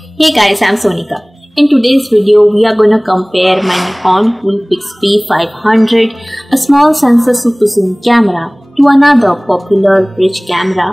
Hey guys, I'm Sonika. In today's video, we are going to compare my Nikon Coolpix B500, a small sensor super zoom camera, to another popular bridge camera,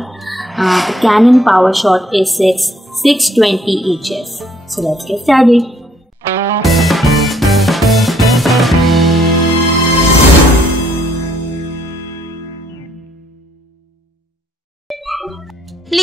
uh, the Canon PowerShot SX 620HS. So let's get started.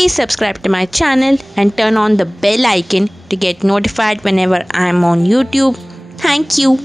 Please subscribe to my channel and turn on the bell icon to get notified whenever I am on YouTube. Thank you.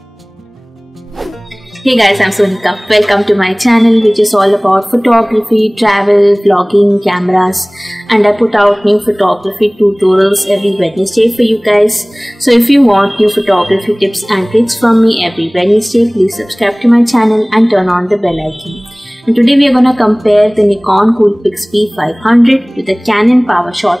Hey guys, I'm Sonika. Welcome to my channel which is all about photography, travel, vlogging, cameras and I put out new photography tutorials every Wednesday for you guys. So if you want new photography tips and tricks from me every Wednesday, please subscribe to my channel and turn on the bell icon. And today we are going to compare the Nikon Coolpix B500 to the Canon PowerShot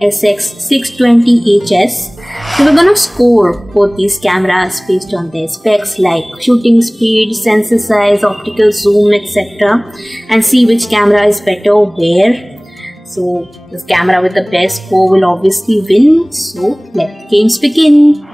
SX620HS. So we're going to score both these cameras based on their specs like shooting speed, sensor size, optical zoom, etc. and see which camera is better where. So the camera with the best score will obviously win. So let games begin.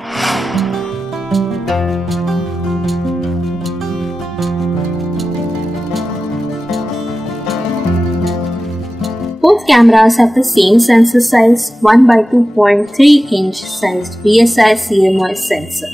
Both cameras have the same sensor size 1 by 2.3 inch sized BSI CMOS sensor.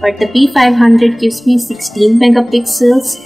But the B500 gives me 16 megapixels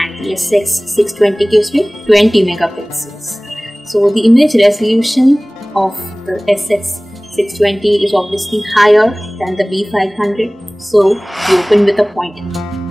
and the SX620 gives me 20 megapixels. So the image resolution of the SX620 is obviously higher than the B500. So we open with a point.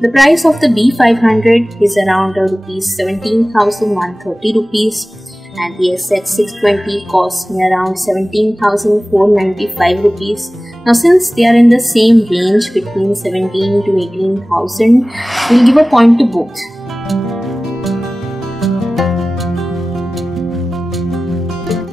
The price of the B500 is around uh, rupees 17,130 rupees and the SX620 costs me around 17,495 rupees. Now since they are in the same range between 17 to 18,000, we'll give a point to both.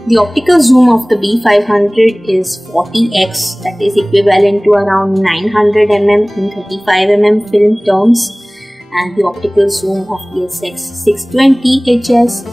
The optical zoom of the B500 is 40x that is equivalent to around 900 mm in 35 mm film terms and the optical zoom of the SX620HS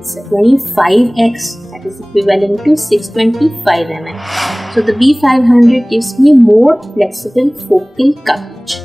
is 25x that is equivalent to 625 mm. So the B500 gives me more flexible focal coverage.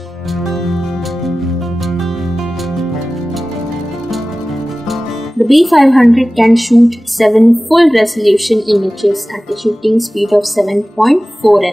The B500 can shoot 7 full resolution images at a shooting speed of 7.4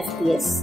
fps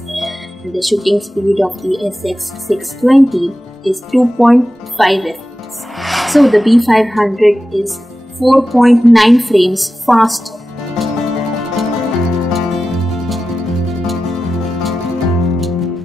and the shooting speed of the SX620 is 2.5 fps. So the B500 is 4.9 frames faster.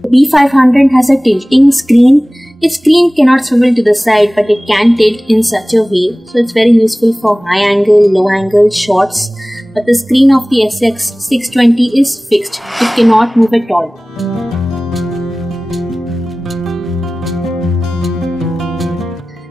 The B500 has a tilting screen its screen cannot swivel to the side but it can tilt in such a way so it's very useful for high angle, low angle shots. But the screen of the SX620 is fixed, it cannot move at all.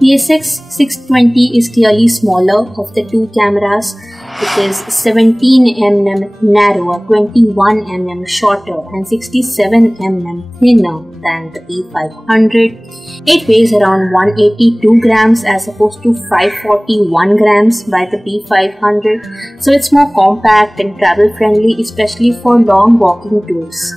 The SX620 is clearly smaller of the two cameras it is 17 mm narrower, 21 mm shorter and 67 mm thinner than the B500. It weighs around 182 grams as opposed to 541 grams by the B500. So it's more compact and travel friendly especially for long walking tours.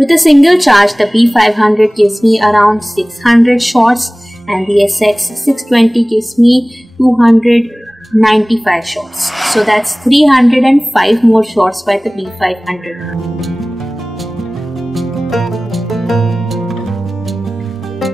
With a single charge, the B500 gives me around 600 shots and the SX620 gives me 295 shots. So that's 305 more shots by the B500.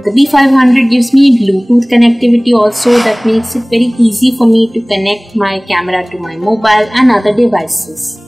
The B500 gives me Bluetooth connectivity also that makes it very easy for me to connect my camera to my mobile and other devices.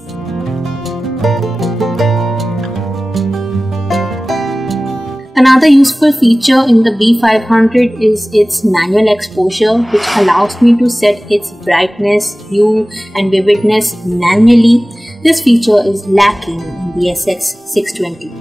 Another useful feature in the B500 is its manual exposure which allows me to set its brightness, hue and vividness manually. This feature is lacking in the SX620.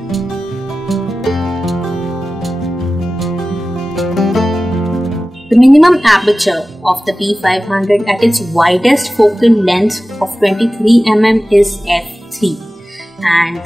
The minimum aperture of the B500 at its widest focal length of 23 mm is f3 and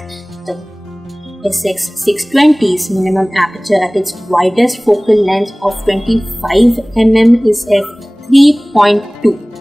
SX620's minimum aperture at its widest focal length of 25 mm is f3.2.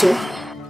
So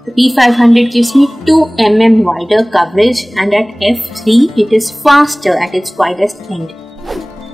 the B500 gives me 2 mm wider coverage and at f3 it is faster at its widest end.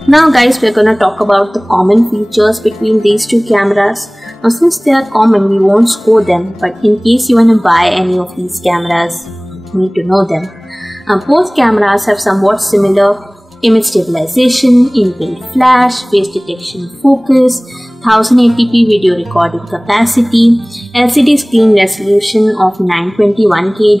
Now guys we're gonna talk about the common features between these two cameras. Now since they are common we won't score them but in case you wanna buy any of these cameras you need to know them. Both cameras have somewhat similar image stabilization, inbuilt flash, face detection focus, 1080p video recording capacity, LCD screen resolution of 921k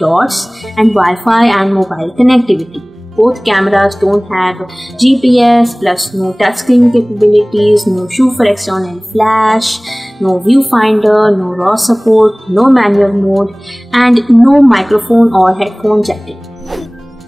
dots and Wi-Fi and mobile connectivity. Both cameras don't have GPS plus no touchscreen capabilities, no shoe for external flash, no viewfinder, no RAW support, no manual mode and no microphone or headphone jacking.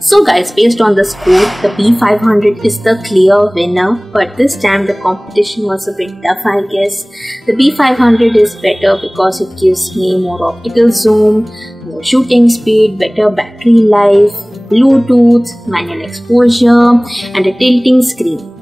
So guys, based on the score, the B500 is the clear winner, but this time the competition was a bit tough I guess. The B500 is better because it gives me more optical zoom, more shooting speed, better battery life, Bluetooth, manual exposure and a tilting screen.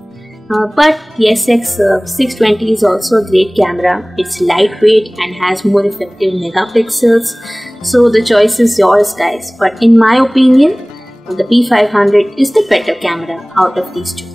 Uh, but the SX620 uh, is also a great camera. It's lightweight and has more effective megapixels. So the choice is yours guys. But in my opinion, the B500 is the better camera out of these two.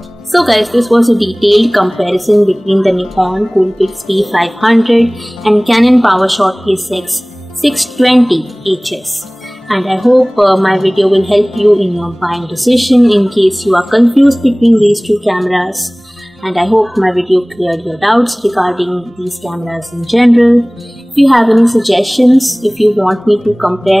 So guys, this was a detailed comparison between the Nikon Coolpix B500 and Canon PowerShot SX620 HS. And I hope uh, my video will help you in your buying decision in case you are confused between these two cameras. And I hope my video cleared your doubts regarding these cameras in general. If you have any suggestions, if you want me to compare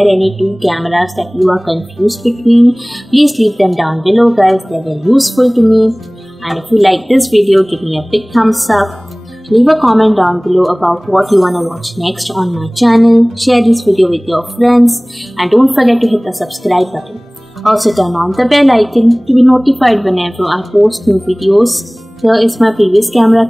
any two cameras that you are confused between, please leave them down below guys, they're very useful to me. And if you like this video, give me a big thumbs up. Leave a comment down below about what you wanna watch next on my channel. Share this video with your friends and don't forget to hit the subscribe button. Also turn on the bell icon to be notified whenever I post new videos. Here is my previous camera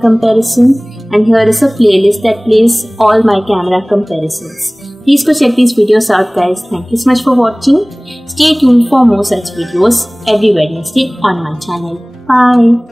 comparison and here is a playlist that plays all my camera comparisons. Please go check these videos out guys. Thank you so much for watching. Stay tuned for more such videos every Wednesday on my channel. Bye.